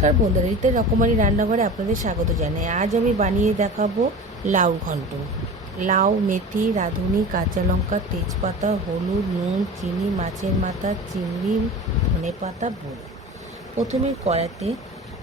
নমস্কার বন্ধুরা, রীতের রকমারি রান্নাঘরে আপনাদের স্বাগত জানাই। আজ আমি বানিয়ে দেখাবো লাউ ঘন্ট। লাউ, মেথি, রাঁধুনি, কাঁচা লঙ্কা, তেজপাতা, হলুদ, নুন, চিনি, মাছের মাথা, চিংড়ি, ধনে পাতা, বড়ি। প্রথমে কড়াতে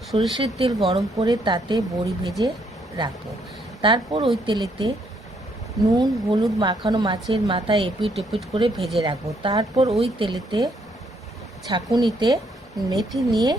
সরিষার তেল গরম করে তাতে বড়ি ভেজে রাখব। তারপর ওই তেলেতে নুন, হলুদ মাখানো মাছের মাথা এপিট এপিট করে ভেজে রাখব। তারপর ওই তেলেতে ছাঁকুনিতে মেথি নিয়ে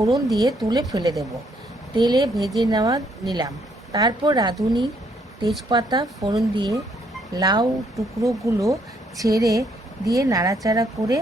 ফোড়ন দিয়ে তুলে ফেলে দেব। তেলে ভেজে নেওয়া নিলাম। তারপর রাঁধুনি তেজপাতা ফোড়ন দিয়ে লাউ টুকরোগুলো ছেড়ে দিয়ে নাড়াচাড়া করে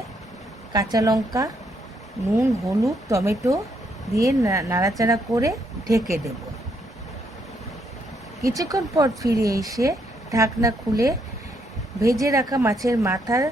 কাঁচা লঙ্কা, নুন, হলুদ, টমেটো দিয়ে নাড়াচাড়া করে ঢেকে দেব। কিছুক্ষণ পর ফিরে এসে ঢাকনা খুলে ভেজে রাখা মাছের মাথার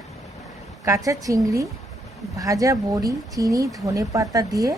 কাঁচা চিংড়ি, ভাজা বড়ি, চিনি ধনে পাতা দিয়ে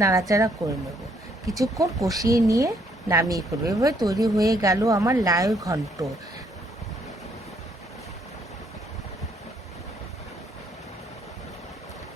নাড়াচাড়া করে নেব। কিছুক্ষণ কষিয়ে নিয়ে নামিয়ে ফেলব। এভাবে তৈরি হয়ে গেল আমার লাউ ঘন্ট।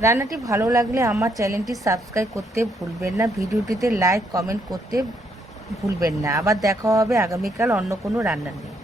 রান্নাটি ভালো লাগলে আমার চ্যানেলটি সাবস্ক্রাইব করতে ভুলবেন না। ভিডিওটিতে লাইক, কমেন্ট করতে ভুলবেন না। আবার দেখা হবে আগামীকাল অন্য কোনো রান্না নিয়ে।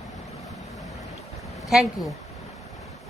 Thank you.